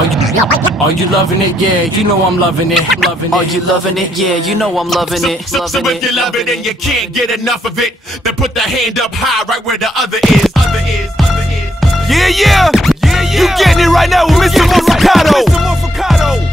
Are you, are you loving it? Yeah, you know I'm loving it. Loving it. Are you loving it? Yeah, you know I'm loving it. So, so Loving if you it. love it and you can't get enough of it, then put the hand up high right where the other is. Other is, other is. Yeah, yeah. Yeah, yeah. You getting it right now with Mr. Morficato. Mr. Morficato.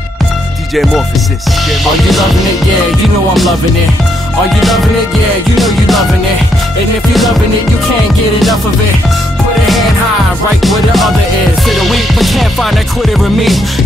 DJ Morphosis. Are you loving it? Yeah, you know I'm loving it. Are you loving it? Yeah, you know you loving it. And if you're loving it, you can't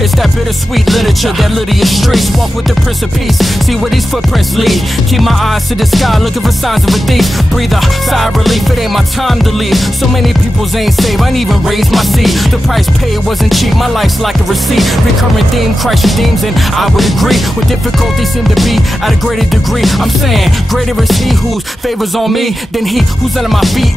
It's that bittersweet literature that Lydia streets. Walk with the Prince of Peace, see where these footprints lead. Keep my eyes to the sky, looking for signs of a thief. Breathe a sigh of relief, it ain't my time to leave. So many people's ain't safe, I ain't even raised my seed. The price paid wasn't cheap, my life's like a receipt. Recurring theme, Christ redeems, and I would agree. With difficulties seem to be at a greater degree. I'm saying, greater is he whose favors on me than he who's under my feet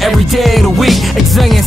every day of the week.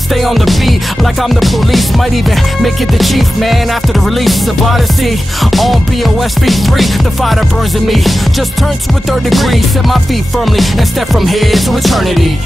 Stay on the beat like I'm the police. Might even make it the chief man after the release of Odyssey. On BOS V3, the fire burns in me. Just turn to a third degree, set my feet firmly and step from here to eternity.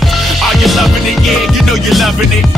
Are you loving it? Yeah, you know you're loving it.